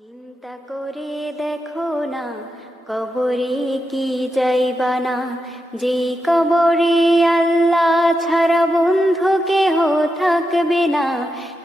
চিন্তা করে দেখো না, কবরে কি যাইবা না? যে কবরে আল্লাহ ছাড়া বন্ধু কেহ থাকবে না।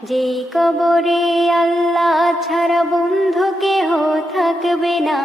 যে কবরে আল্লাহ ছাড়া বন্ধু কেহ থাকবে না।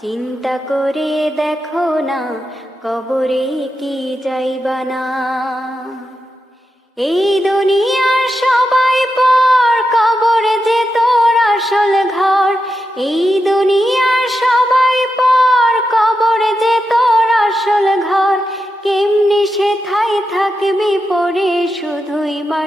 চিন্তা করে দেখো না, কবরে কি যাইবা না? এই দুনিয়ার সবাই পর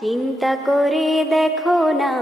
চিন্তা করে দেখো না,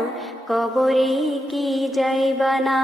কবরে কি যাইবা না।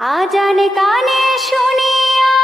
আজান কানে শুনিয়া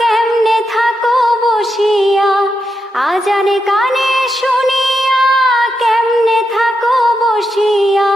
কেমনে থাকো বসিয়া, আজান কানে শুনিয়া কেমনে থাকো বসিয়া,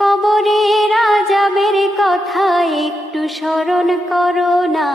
কবরে রাজাবের কথা একটু স্মরণ করো না,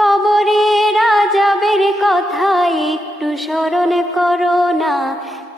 কবরে রাজাবের কথা একটু স্মরণ করো না।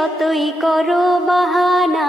যতই করো বাহানা,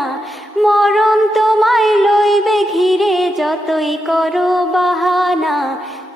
মরণ তোমায় লইবে ঘিরে, যতই করো বাহানা,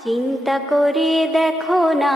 চিন্তা করে দেখো না,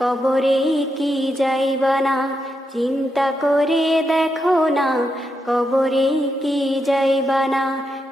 কবরে কি যাইবা না। চিন্তা করে দেখো না, কবরে কি যাইবা না।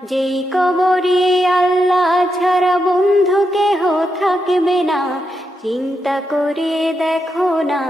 যেই কবরে আল্লাহ ছাড়া বন্ধু কেহ থাকবে না চিন্তা করে দেখো না,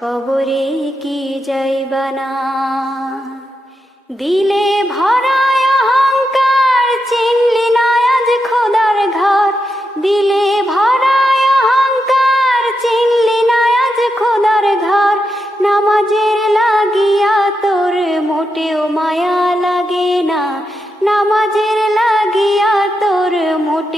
কবরে কি যাইবা না। দিলে ভরায় অহংকার, চিনলি না আজ খোদার ঘর। দিলে ভরায় অহংকার, চিনলি না আজ খোদার ঘর। নামাজের লাগিয়া তোর মোটেও মায়া লাগে না।